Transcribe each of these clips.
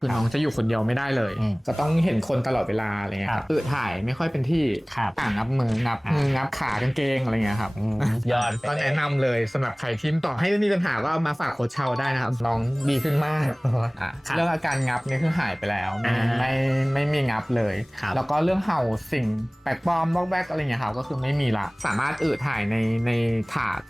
คือน้องจะอยู่คนเดียวไม่ได้เลยอืมจะต้องเห็นคนตลอดเวลาอะไรเงี้ยคครัรับบอืดถ่ายไม่ค่อยเป็นที่ครับต่างงับมืองับอ่ามืมืองับขากางเกงอะไรเงี้ยครับอืมยอดไปก็เลยแนะนำเลยสำหรับใครที่ต่อให้มีปัญหาก็เอามาฝากโค้ชเชาได้นะครับน้องดีขึ้นมากอะครับเรื่องอาการงับเนี่ยคือหายไปแล้วไม่อ่าไม่ไม่มีงับเลยครับแล้วก็เรื่องเห่าสิ่งแปลกปลอมบล็อกแบกอะไรเงี้ยครับก็คือไม่มีละสามารถอืดถ่ายในในถาด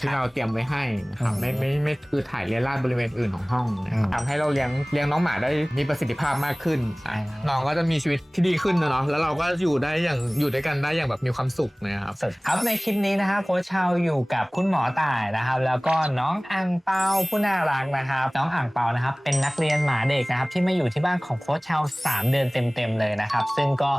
ที่เราเตรียมไว้ให้นะครับอืมไม่ไม่ไม่อืดถ่ายเลียราดบริเวณอื่นของห้องนะคอืรับมทำให้เราเลี้ยงเลี้ยงน้องหมาได้มีประสิทธิภาพมากขึ้นอะอ่าน้องก็จะมีชีวิตที่ดีขึ้นนะเนาะแล้วเราก็อยู่ได้อย่างอยู่ด้วยกันได้อย่างแบบมีความสุขนะครับสุดครับในคลิปนี้นะครับโค้ชเชาอยู่กับคุณหมอต่ายนะครับ แล้วก็น้องอ่างเปาผู้น่ารักนะครับ น้องอ่างเปานะครับ เป็นนักเรียนหมาเด็กนะครับ ที่มาอยู่ที่บ้านของโค้ชเชา3เดือนเต็มๆเลยนะครับ ซึ่งก็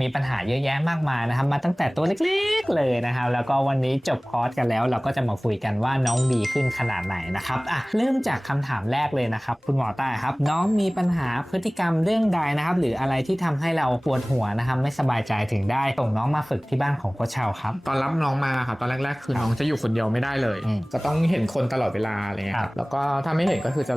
มีปัญหาเยอะแยะมากมายนะครับ มาตั้งแต่ตัวเล็กๆเลยนะครับ แล้วก็วันนี้จบคอร์สกันแล้ว เราก็จะมาคุยกันว่าน้องดีขึ้นขนาดไหนนะครับอะเริ่มจากคำถามแรกเลยนะครับ คุณหมอต้าครับ น้องมีปัญหาพฤติกรรมเรื่องใดนะครับ หรืออะไรที่ทำให้เราปวดหัวนะครับไม่สบายใจถึงได้ส่งน้องมาฝึกที่บ้านของโค้ชเชาครับ ตอนรับน้องมาครับตอนแรกๆ คือน้องจะอยู่คนเดียวไม่ได้เลยอืมจะต้องเห็นคนตลอดเวลาอะไรเงี้ยคครัรับบแล้วก็ถ้าไม่เห็นก็คือจะ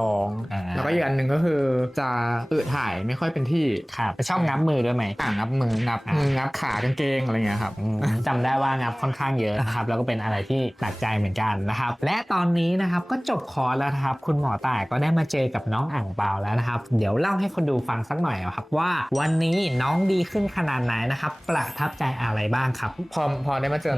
ร้องอ่าแล้วก็อีกอันหนึ่งก็คือจะอืดถ่ายไม่ค่อยเป็นที่ครับชอบงับมือด้วยไหมต่างงับมืองับอ่ามืมืองับขากางเกงอะไรเงี้ยครับอืมจำได้ว่างับค่อนข้างเยอะนะครับแล้วก็เป็นอะไรที่หนักใจเหมือนกันนะครับ และตอนนี้นะครับก็จบคอร์สแล้วนะครับคุณหมอต่ายก็ได้มาเจอกับน้องอ่างเปาแล้วนะครับ เดี๋ยวเล่าให้คนดูฟังสักหน่อยครับว่าวันนี้น้องดีขึ้นขนาดไหนนะครับ ประทับใจอะไรบ้างครับ พอพอได้มาเจอ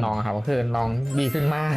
น้องครับก็คือน้องดีขึ้นมาก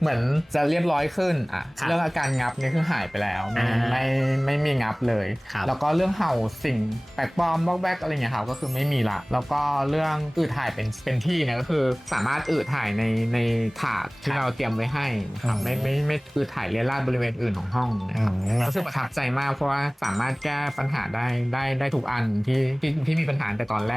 เหมือนจะเรียบร้อยขึ้นอะครับเรื่องอาการงับเนี่ยคือหายไปแล้วไม่อ่าไม่ไม่มีงับเลยครับแล้วก็เรื่องเห่าสิ่งแปลกปลอมบล็อกแบกอะไรเงี้ยครับก็คือไม่มีละ แล้วก็เรื่องอืดถ่ายเป็นเป็นที่เนี่ยก็คือสามารถอืดถ่ายในในถาดที่เราเตรียมไว้ให้นะครับอืมไม่ไม่ไม่อืดถ่ายเลียราดบริเวณอื่นของห้องนะครับรู้สึกประทับใจมากเพราะว่าสามารถแก้ปัญหาได้ได้ได้ทุกอันที่ที่ที่มีปัญหาแต่ตอนแร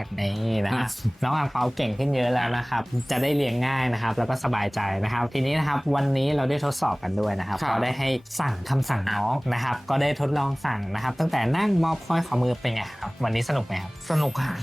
ก นี่นะฮะน้องอ่างเปาเก่งขึ้นเยอะแล้วนะครับ จะได้เลี้ยงง่ายนะครับ แล้วก็สบายใจนะครับ ทีนี้นะครับวันนี้เราได้ทดสอบกันด้วยนะครับครับ ก็ได้ให้สั่งคำสั่งน้องนะครับ ก็ได้ทดลองสั่งนะครับ ตั้งแต่นั่งมอบค่อยขอมือเป็นไงครับวันนี้สนุกไหมครับ สนุกค่ะ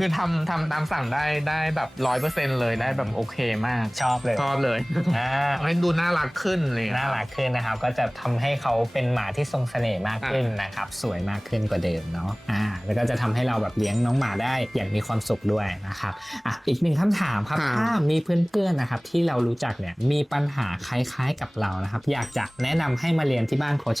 คือทำทำตามสั่งได้ได้แบบร้อยเปอร์เซ็นต์เลยได้แบบโอเคมาก ชอบเลยชอบเลยอ่าให้ดูน่ารักขึ้นเลย น่ารักขึ้นนะครับ ก็จะทำให้เขาเป็นหมาที่ทรงเสน่ห์มากขึ้นนะครับ สวยมากขึ้นกว่าเดิมเนาะอ่าแล้วก็จะทำให้เราแบบเลี้ยงน้องหมาได้อย่างมีความสุขด้วยนะครับอะอีกหนึ่งคำถามครับครับถ้ามีเพื่อนๆนะครับที่เรารู้จักเนี่ยมีปัญหาคล้ายๆกับเรานะครับ อยากจะแนะนำให้มาเรียนที่บ้านโคชเ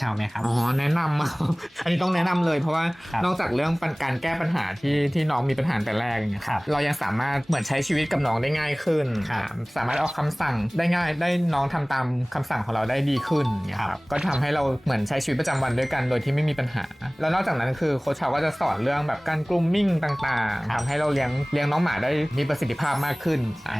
ชาไหมครับอ๋อแนะนำอันนี้ต้องแนะนำเลยเพราะว่าครับนอกจากเรื่องปัญการแก้ปัญหาที่ที่น้องมีปัญหาแต่แรกอย่างเงี้ยครับเรายังสามารถเหมือนใช้ชีวิตกับน้องได้ง่ายขึ้นครับอ่าสามารถเอาคำสั่งได้ง่าย ได้น้องทำตามคำสั่งของเราได้ดีขึ้นเนี่ยครับก็ทำให้เราเหมือนใช้ชีวิตประจำวันด้วยกันโดยที่ไม่มีปัญหา แล้วนอกจากนั้นคือโค้ชชาวก็จะสอนเรื่องแบบการกรูมมิ่งต่างๆทำให้เราเลี้ยงเลี้ยงน้องหมาได้มีประสิทธิภาพมากขึ้นอะ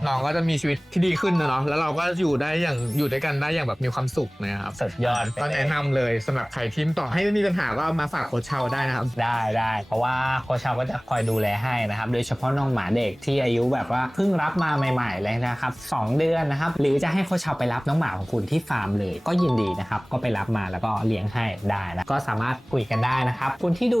น้องก็จะมีชีวิตที่ดีขึ้นนะเนาะแล้วเราก็อยู่ได้อย่างอยู่ด้วยกันได้อย่างแบบมีความสุขนะครับสุดยอดไปก็เลยแนะนำเลยสำหรับใครที่ต่อให้มีปัญหาก็เอามาฝากโค้ชเชาได้นะครับได้ได้เพราะว่าโคชเชาก็จะคอยดูแลให้นะครับโดยเฉพาะน้องหมาเด็กที่อายุแบบว่าเพิ่งรับมาใหม่ ๆ เลยนะครับสองเดือนนะครับหรือจะให้โคชเชาไปรับน้องหมาของคุณที่ฟาร์มเลยก็ยินดีนะครับก็ไปรับมาแล้วก็เลี้ยงให้ได้นะก็สามารถคุยกันได้นะครับคุณที่ดู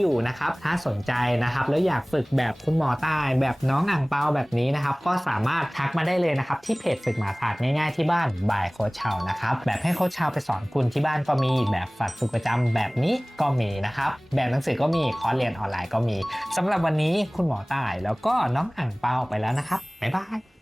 อยู่นะครับ ถ้าสนใจนะครับ แล้วอยากฝึกแบบคุณหมอใต้แบบน้องอ่างเปาแบบนี้นะครับ ก็สามารถทักมาได้เลยนะครับ ที่เพจฝึกหมาศาสตร์ง่ายๆที่บ้านบายโคชเชานะครับ แบบให้โคชเชาไปสอนคุณที่บ้านก็มีแบบฝัดฝึกประจำแบบนี้ก็มีนะครับ แบบหนังสือก็มีคอร์สเรียนออนไลน์ก็มีสำหรับวันนี้คุณหมอต้ายแล้วก็น้องอ่างเปาไปแล้วนะครับบ๊ายบาย